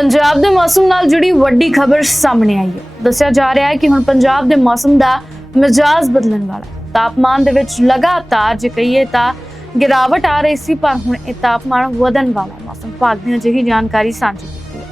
ਪੰਜਾਬ ਦੇ ਮੌਸਮ ਨਾਲ ਜੁੜੀ ਵੱਡੀ ਖਬਰ ਸਾਹਮਣੇ ਆਈ ਹੈ। ਦੱਸਿਆ ਜਾ ਰਿਹਾ ਹੈ ਕਿ ਹੁਣ ਪੰਜਾਬ ਦੇ ਮੌਸਮ ਦਾ ਮਿਜਾਜ਼ ਬਦਲਣ ਵਾਲਾ ਤਾਪਮਾਨ ਦੇ ਵਿੱਚ ਲਗਾਤਾਰ ਜੇ ਕਹੀਏ ਤਾਂ ਗਿਰਾਵਟ ਆ ਰਹੀ ਸੀ, ਪਰ ਹੁਣ ਇਹ ਤਾਪਮਾਨ ਵਧਣ ਵਾਲਾ ਮੌਸਮ ਵਿਭਾਗ ਨੇ ਅਜਿਹੀ ਜਾਣਕਾਰੀ ਸਾਂਝੀ ਕੀਤੀ ਹੈ।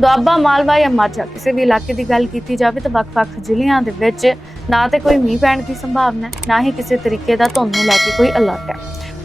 ਦੁਆਬਾ, ਮਾਲਵਾ ਜਾਂ ਮਾਝਾ, ਕਿਸੇ ਵੀ ਇਲਾਕੇ ਦੀ ਗੱਲ ਕੀਤੀ ਜਾਵੇ ਤਾਂ ਵੱਖ-ਵੱਖ ਜ਼ਿਲ੍ਹਿਆਂ ਦੇ ਵਿੱਚ ਨਾ ਤੇ ਕੋਈ ਮੀਂਹ ਪੈਣ ਦੀ ਸੰਭਾਵਨਾ ਨਾ ਹੀ ਕਿਸੇ ਤਰੀਕੇ ਦਾ ਧੁੰਦ ਨੂੰ ਲੈ ਕੇ ਕੋਈ ਅਲਰਟ ਹੈ।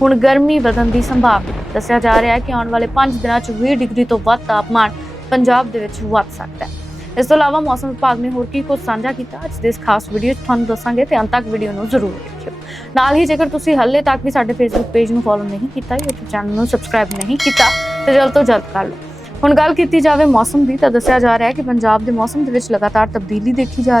ਹੁਣ ਗਰਮੀ ਵਧਣ ਦੀ ਸੰਭਾਵਨਾ ਦੱਸਿਆ ਜਾ ਰਿਹਾ ਹੈ ਕਿ ਆਉਣ ਵਾਲੇ 5 ਦਿਨਾਂ 'ਚ 20 ਡਿਗਰੀ ਤੋਂ ਵੱਧ ਤਾਪਮਾਨ ਪੰਜਾਬ ਦੇ ਵਿੱਚ ਵੱਧ ਸਕਦਾ ਹੈ। ਇਸ ਤੋਂ ਇਲਾਵਾ ਮੌਸਮ ਵਿਭਾਗ ਨੇ ਹੋਰ ਕੀ ਕੁਝ ਸਾਂਝਾ ਕੀਤਾ? ਅੱਜ ਦੇ ਇਸ ਖਾਸ ਵੀਡੀਓ 'ਚ ਤੁਹਾਨੂੰ ਦੱਸਾਂਗੇ ਤੇ ਅੰਤ ਤੱਕ ਵੀਡੀਓ ਨੂੰ ਜ਼ਰੂਰ ਦੇਖਿਓ। ਨਾਲ ਹੀ ਜੇਕਰ ਤੁਸੀਂ ਹਾਲੇ ਤੱਕ ਵੀ ਸਾਡੇ ਫੇਸਬੁੱਕ ਪੇਜ ਨੂੰ ਫੋਲੋ ਨਹੀਂ ਕੀਤਾ, YouTube ਚੈਨਲ ਨੂੰ ਸਬਸਕ੍ਰਾਈਬ ਨਹੀਂ ਕੀਤਾ, ਤੇ ਜਲਦ ਤੋਂ ਜਲਦ ਕਰ ਲਓ। ਹੁਣ ਗੱਲ ਕੀਤੀ ਜਾਵੇ ਮੌਸਮ ਦੀ, ਤਾਂ ਦੱਸਿਆ ਜਾ ਰਿਹਾ ਹੈ ਕਿ ਪੰਜਾਬ ਦੇ ਮੌਸਮ ਦੇ ਵਿੱਚ ਲਗਾਤਾਰ ਤਬਦੀਲੀ ਦੇਖੀ ਜਾ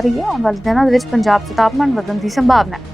ਰਹੀ ਹੈ। ਆਉਣ ਵਾਲੇ ਦਿਨਾਂ ਦੇ ਵਿੱਚ ਪੰਜਾਬ 'ਚ ਤਾਪਮਾਨ ਵਧਣ ਦੀ ਸੰਭਾਵਨਾ ਹੈ।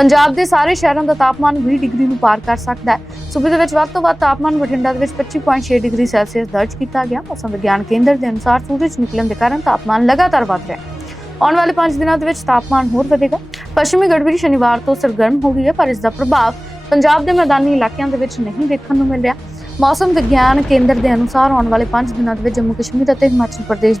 ਪੰਜਾਬ ਦੇ ਸਾਰੇ ਸ਼ਹਿਰਾਂ ਦਾ ਤਾਪਮਾਨ 20 ਡਿਗਰੀ ਨੂੰ ਪਾਰ ਕਰ ਸਕਦਾ ਹੈ। ਸੂਬੇ ਦੇ ਵਿੱਚ ਵੱਧ ਤੋਂ ਵੱਧ ਤਾਪਮਾਨ ਬਠਿੰਡਾ ਦੇ ਵਿੱਚ 25.6 ਡਿਗਰੀ ਸੈਲਸੀਅਸ ਦਰਜ ਕੀਤਾ ਗਿਆ। ਮੌਸਮ ਵਿਗਿਆਨ ਕੇਂਦਰ ਦੇ ਅਨੁਸਾਰ ਸੂਰਜ ਨਿਕਲਣ ਦੇ ਕਾਰਨ ਤਾਪਮਾਨ ਲਗਾਤਾਰ ਵਧ ਰਿਹਾ ਹੈ। ਆਉਣ ਵਾਲੇ 5 ਦਿਨਾਂ ਦੇ ਵਿੱਚ ਤਾਪਮਾਨ ਹੋਰ ਵਧੇਗਾ। ਪੱਛਮੀ ਗੜਬੜੀ ਸ਼ਨੀਵਾਰ ਤੋਂ ਸਰਗਰਮ ਹੋ ਗਈ ਹੈ, ਪਰ ਇਸ ਦਾ ਪ੍ਰਭਾਵ ਪੰਜਾਬ ਦੇ ਮੈਦਾਨੀ ਇਲਾਕਿਆਂ ਦੇ ਵਿੱਚ ਨਹੀਂ ਦੇਖਣ ਨੂੰ ਮਿਲ ਰਿਹਾ। ਮੌਸਮ ਵਿਗਿਆਨ ਕੇਂਦਰ ਦੇ ਅਨੁਸਾਰ ਆਉਣ ਵਾਲੇ 5 ਦਿਨਾਂ ਦੇ ਵਿੱਚ ਜੰਮੂ ਕਸ਼ਮੀਰ ਅਤੇ ਹਿਮਾਚਲ ਪ੍ਰਦੇਸ਼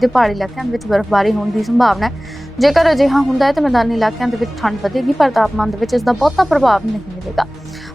ਦੇ ਪਹਾੜੀ ਇਲਾਕਿਆਂ ਵਿੱਚ ਬਰਫ਼ਬਾਰੀ ਹੋਣ ਦੀ ਸੰਭਾਵਨਾ ਹੈ। ਜੇਕਰ ਅਜਿਹਾ ਹੁੰਦਾ ਹੈ ਤਾਂ ਮੈਦਾਨੀ ਇਲਾਕਿਆਂ ਦੇ ਵਿੱਚ ਠੰਡ ਵਧੇਗੀ, ਪਰ ਤਾਪਮਾਨ ਦੇ ਵਿੱਚ ਇਸ ਦਾ ਬਹੁਤਾ ਪ੍ਰਭਾਵ ਨਹੀਂ ਮਿਲੇਗਾ।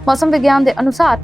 ਮੌਸਮ ਵਿਗਿਆਨ ਦੇ ਅਨੁਸਾਰ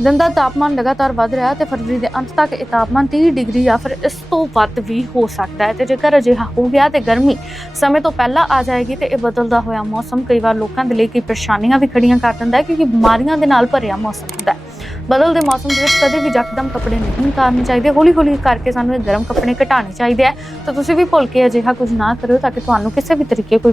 ਦਿਨ ਦਾ ਤਾਪਮਾਨ ਲਗਾਤਾਰ ਵਧ ਰਿਹਾ ਹੈ ਤੇ ਫਰਵਰੀ ਦੇ ਅੰਤ ਤੱਕ ਇਹ ਤਾਪਮਾਨ 30 ਡਿਗਰੀ ਜਾਂ ਫਿਰ ਇਸ ਤੋਂ ਵੱਧ ਵੀ ਹੋ ਸਕਦਾ ਹੈ। ਤੇ ਜੇਕਰ ਅਜਿਹਾ ਹੋ ਗਿਆ ਤੇ ਗਰਮੀ ਸਮੇਂ ਤੋਂ ਪਹਿਲਾਂ ਆ ਜਾਏਗੀ ਤੇ ਇਹ ਬਦਲਦਾ ਹੋਇਆ ਮੌਸਮ ਕਈ ਵਾਰ ਲੋਕਾਂ ਦੇ ਲਈ ਕਈ ਪਰੇਸ਼ਾਨੀਆਂ ਵੀ ਖੜੀਆਂ ਕਰ ਦਿੰਦਾ ਹੈ, ਕਿਉਂਕਿ ਬਿਮਾਰੀਆਂ ਦੇ ਨਾਲ ਭਰਿਆ ਮੌਸਮ ਹੁੰਦਾ ਹੈ। ਬਦਲਦੇ ਮੌਸਮ ਦੇ ਵਿੱਚ ਕਦੇ ਵੀ ਯਕਦਮ ਕੱਪੜੇ ਨਹੀਂ ਉਤਾਰਨੇ ਚਾਹੀਦੇ। ਹੌਲੀ ਹੌਲੀ ਕਰਕੇ ਸਾਨੂੰ ਇਹ ਗਰਮ ਕੱਪੜੇ ਘਟਾਉਣੇ ਚਾਹੀਦੇ ਆ। ਤਾਂ ਤੁਸੀਂ ਵੀ ਭੁੱਲ ਕੇ ਅਜਿਹਾ ਕੁਝ ਨਾ ਕਰਿਓ ਤਾਂ ਕਿ ਤੁਹਾਨੂੰ ਕਿਸੇ ਵੀ ਤਰੀਕੇ ਕੋਈ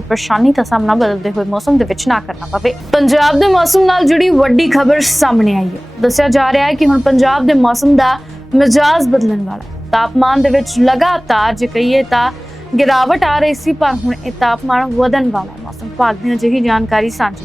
ਪਰੇਸ਼ਾਨੀ ਦਾ ਸਾਹਮਣਾ ਬਦਲਦੇ ਹੋਏ ਮੌਸਮ ਦੇ ਵਿੱਚ ਨਾ ਕਰਨਾ ਪਵੇ। ਪੰਜਾਬ ਦੇ ਮੌਸਮ ਨਾਲ ਜੁੜੀ ਵੱਡੀ ਖਬਰ ਸਾਹਮਣੇ ਆਈ ਹੈ। ਦੱਸਿਆ ਜਾ ਰਿਹਾ ਹੈ ਕਿ ਹੁਣ ਪੰਜਾਬ ਦੇ ਮੌਸਮ ਦਾ ਮਿਜਾਜ਼ ਬਦਲਣ ਵਾਲਾ ਤਾਪਮਾਨ ਦੇ ਵਿੱਚ ਲਗਾਤਾਰ ਜੇ ਕਹੀਏ ਤਾਂ ਗਿਰਾਵਟ ਆ ਰਹੀ ਸੀ, ਪਰ ਹੁਣ ਇਹ ਤਾਪਮਾਨ ਵਧਣ ਵਾਲਾ ਮੌਸਮ ਵਿਭਾਗ ਦੀ ਅਜਿਹੀ ਜਾਣਕਾਰੀ ਸਾਂਝੀ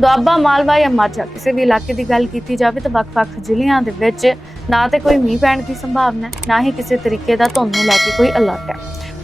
ਦੁਆਬਾ ਮਾਲਵਾ ਜਾਂ ਮਾਝਾ, ਕਿਸੇ ਵੀ ਇਲਾਕੇ ਦੀ ਗੱਲ ਕੀਤੀ ਜਾਵੇ ਤਾਂ ਵੱਖ-ਵੱਖ ਜ਼ਿਲ੍ਹਿਆਂ ਦੇ ਵਿੱਚ ਨਾ ਤੇ ਕੋਈ ਮੀਂਹ ਪੈਣ ਦੀ ਸੰਭਾਵਨਾ ਨਾ ਹੀ ਕਿਸੇ ਤਰੀਕੇ ਦਾ ਧੁੰਦ ਨੂੰ ਲੈ ਕੇ ਕੋਈ ਅਲਰਟ ਹੈ।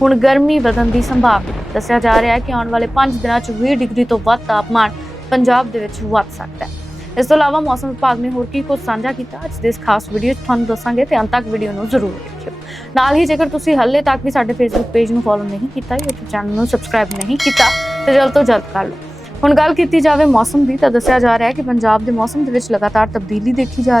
ਹੁਣ ਗਰਮੀ ਵਧਣ ਦੀ ਸੰਭਾਵਨਾ ਦੱਸਿਆ ਜਾ ਰਿਹਾ ਹੈ ਕਿ ਆਉਣ ਵਾਲੇ 5 ਦਿਨਾਂ 'ਚ 20 ਡਿਗਰੀ ਤੋਂ ਵੱਧ ਤਾਪਮਾਨ ਪੰਜਾਬ ਦੇ ਵਿੱਚ ਵੱਧ ਸਕਦਾ ਹੈ। ਇਸ ਤੋਂ ਇਲਾਵਾ ਮੌਸਮ ਵਿਭਾਗ ਨੇ ਹੋਰ ਕੀ ਕੁਝ ਸਾਂਝਾ ਕੀਤਾ? ਅੱਜ ਦੇ ਇਸ ਖਾਸ ਵੀਡੀਓ 'ਚ ਤੁਹਾਨੂੰ ਦੱਸਾਂਗੇ ਤੇ ਅੰਤ ਤੱਕ ਵੀਡੀਓ ਨੂੰ ਜ਼ਰੂਰ ਦੇਖਿਓ। ਨਾਲ ਹੀ ਜੇਕਰ ਤੁਸੀਂ ਹਾਲੇ ਤੱਕ ਵੀ ਸਾਡੇ ਫੇਸਬੁੱਕ ਪੇਜ ਨੂੰ ਫੋਲੋ ਨਹੀਂ ਕੀਤਾ YouTube ਚੈਨਲ ਨੂੰ ਸਬਸਕ੍ਰਾਈਬ ਨਹੀਂ ਕੀਤਾ, ਤੇ ਜਲਦ ਤੋਂ ਜਲਦ ਕਰ ਲਓ। ਹੁਣ ਗੱਲ ਕੀਤੀ ਜਾਵੇ ਮੌਸਮ ਦੀ ਤਾਂ ਦੱਸਿਆ ਜਾ ਰਿਹਾ ਹੈ ਕਿ ਪੰਜਾਬ ਦੇ ਮੌਸਮ ਦੇ ਵਿੱਚ ਲਗਾਤਾਰ ਤਬਦੀਲੀ ਦੇਖੀ ਜਾ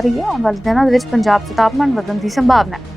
ਰਹੀ ਹੈ। ਆਉਣ ਵਾਲੇ ਦਿਨਾਂ ਦੇ ਵਿੱਚ ਪੰਜਾਬ 'ਚ ਤਾਪਮਾਨ ਵਧਣ ਦੀ ਸੰਭਾਵਨਾ ਹੈ।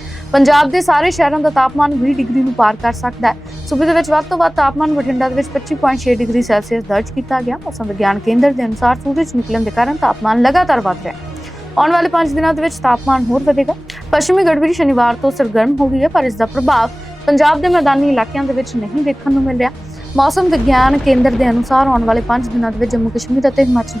ਪੰਜਾਬ ਦੇ ਸਾਰੇ ਸ਼ਹਿਰਾਂ ਦਾ ਤਾਪਮਾਨ 20 ਡਿਗਰੀ ਨੂੰ ਪਾਰ ਕਰ ਸਕਦਾ ਹੈ। ਸੂਬੇ ਦੇ ਵਿੱਚ ਵੱਧ ਤੋਂ ਵੱਧ ਤਾਪਮਾਨ ਬਠਿੰਡਾ ਦੇ ਵਿੱਚ 25.6 ਡਿਗਰੀ ਸੈਲਸੀਅਸ ਦਰਜ ਕੀਤਾ ਗਿਆ। ਮੌਸਮ ਵਿਗਿਆਨ ਕੇਂਦਰ ਦੇ ਅਨੁਸਾਰ ਸੂਰਜ ਨਿਕਲਣ ਦੇ ਕਾਰਨ ਤਾਪਮਾਨ ਲਗਾਤਾਰ ਵਧ ਰਿਹਾ ਹੈ। ਆਉਣ ਵਾਲੇ 5 ਦਿਨਾਂ ਦੇ ਵਿੱਚ ਤਾਪਮਾਨ ਹੋਰ ਵਧੇਗਾ। ਪੱਛਮੀ ਗੜਬੜੀ ਸ਼ਨੀਵਾਰ ਤੋਂ ਸਰਗਰਮ ਹੋ ਗਈ ਹੈ, ਪਰ ਇਸ ਦਾ ਪ੍ਰਭਾਵ ਪੰਜਾਬ ਦੇ ਮੈਦਾਨੀ ਇਲਾਕਿਆਂ ਦੇ ਵਿੱਚ ਨਹੀਂ ਦੇਖਣ ਨੂੰ ਮਿਲ ਰਿਹਾ। ਮੌਸਮ ਵਿਗਿਆਨ ਕੇਂਦਰ ਦੇ ਅਨੁਸਾਰ ਆਉਣ ਵਾਲੇ 5 ਦਿਨਾਂ ਦੇ ਵਿੱਚ ਜੰਮੂ ਕਸ਼ਮੀਰ ਅਤੇ ਹਿਮਾਚਲ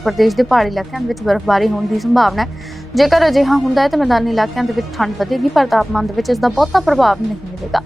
ਪ੍ਰਦੇਸ਼ ਦੇ ਪਹਾੜੀ ਇਲਾਕਿਆਂ ਵਿੱਚ ਬਰਫ਼ਬਾਰੀ ਹੋਣ ਦੀ ਸੰਭਾਵਨਾ ਹੈ। ਜੇਕਰ ਅਜਿਹਾ ਹੁੰਦਾ ਹੈ ਤਾਂ ਮੈਦਾਨੀ ਇਲਾਕਿਆਂ ਦੇ ਵਿੱਚ ਠੰਡ ਵਧੇਗੀ, ਪਰ ਤਾਪਮਾਨ ਦੇ ਵਿੱਚ ਇਸ ਦਾ ਬਹੁਤਾ ਪ੍ਰਭਾਵ ਨਹੀਂ ਮਿਲੇਗਾ।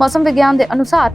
ਮੌਸਮ ਵਿਗਿਆਨ ਦੇ ਅਨੁਸਾਰ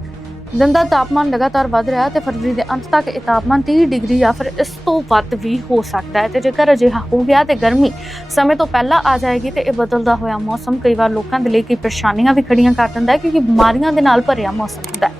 ਦਿਨ ਦਾ ਤਾਪਮਾਨ ਲਗਾਤਾਰ ਵਧ ਰਿਹਾ ਹੈ ਤੇ ਫਰਵਰੀ ਦੇ ਅੰਤ ਤੱਕ ਇਹ ਤਾਪਮਾਨ 30 ਡਿਗਰੀ ਜਾਂ ਫਿਰ ਇਸ ਤੋਂ ਵੱਧ ਵੀ ਹੋ ਸਕਦਾ ਹੈ। ਤੇ ਜੇਕਰ ਅਜਿਹਾ ਹੋ ਗਿਆ ਤੇ ਗਰਮੀ ਸਮੇਂ ਤੋਂ ਪਹਿਲਾਂ ਆ ਜਾਏਗੀ ਤੇ ਇਹ ਬਦਲਦਾ ਹੋਇਆ ਮੌਸਮ ਕਈ ਵਾਰ ਲੋਕਾਂ ਦੇ ਲਈ ਕਈ ਪਰੇਸ਼ਾਨੀਆਂ ਵੀ ਖੜੀਆਂ ਕਰ ਦਿੰਦਾ ਹੈ ਕਿਉਂਕਿ ਬਿਮਾਰੀਆਂ ਦੇ ਨਾਲ ਭਰਿਆ ਮੌਸਮ ਹੁੰਦਾ ਹੈ।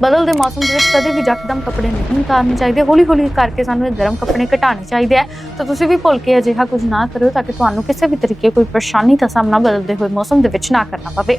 ਬਦਲਦੇ ਮੌਸਮ ਦੇ ਵਿੱਚ ਕਦੇ ਵੀ ਯਕਦਮ ਕੱਪੜੇ ਨਹੀਂ ਉਤਾਰਨੇ ਚਾਹੀਦੇ। ਹੌਲੀ ਹੌਲੀ ਕਰਕੇ ਸਾਨੂੰ ਇਹ ਗਰਮ ਕੱਪੜੇ ਘਟਾਉਣੇ ਚਾਹੀਦੇ ਆ ਤਾਂ ਤੁਸੀਂ ਵੀ ਭੁੱਲ ਕੇ ਅਜਿਹਾ ਕੁਝ ਨਾ ਕਰਿਓ ਤਾਂ ਕਿ ਤੁਹਾਨੂੰ ਕਿਸੇ ਵੀ ਤਰੀਕੇ ਕੋਈ ਪਰੇਸ਼ਾਨੀ ਦਾ ਸਾਹਮਣਾ ਬਦਲਦੇ ਹੋਏ ਮੌਸਮ ਦੇ ਵਿੱਚ ਨਾ ਕਰਨਾ ਪਵੇ।